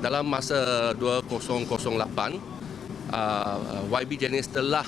dalam masa 2008 uh, YB Jenis telah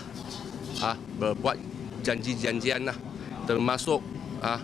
uh, berbuat janji-janjian lah. Termasuk uh,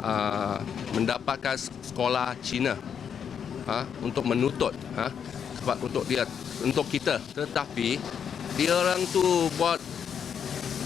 uh, mendapatkan sekolah Cina uh, untuk menutut uh, sebab untuk dia untuk kita. Tetapi dia orang tu buat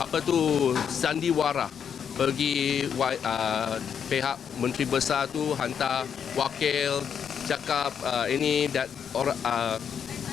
apa tu sandiwara. Pergi uh, pihak menteri besar tu hantar wakil cakap uh, ini dat or, uh,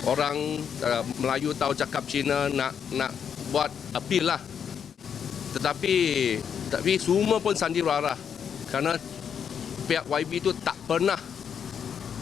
orang uh, Melayu tahu cakap Cina nak nak buat appeal lah tetapi tapi semua pun sandiwara kerana pihak YB tu tak pernah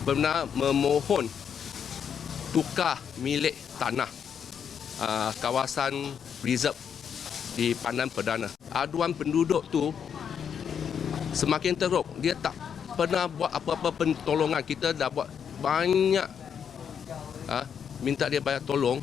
pernah memohon tukar milik tanah uh, kawasan reserve di Pandan Perdana. Aduan penduduk tu semakin teruk. Dia tak pernah buat apa-apa pertolongan. Kita dah buat banyak uh, minta dia bayar tolong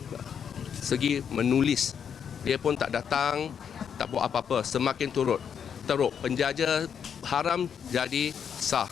segi menulis. Dia pun tak datang, tak buat apa-apa. Semakin turut. Teruk. Penjaja haram jadi sah.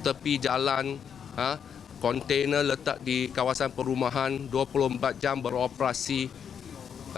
Tepi jalan, ha, kontainer letak di kawasan perumahan 24 jam beroperasi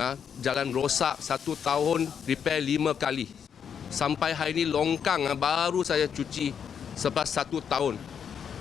ha, jalan rosak satu tahun repair lima kali sampai hari ini longkang ha, baru saya cuci selepas satu tahun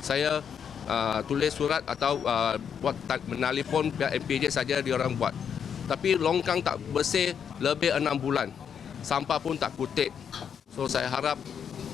saya uh, tulis surat atau uh, buat tak, menelpon pihak MPJ saja dia orang buat. Tapi longkang tak bersih lebih enam bulan. Sampah pun tak kutip so saya harap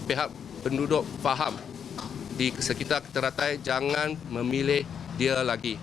pihak penduduk faham di sekitar Teratai jangan memilih dia lagi.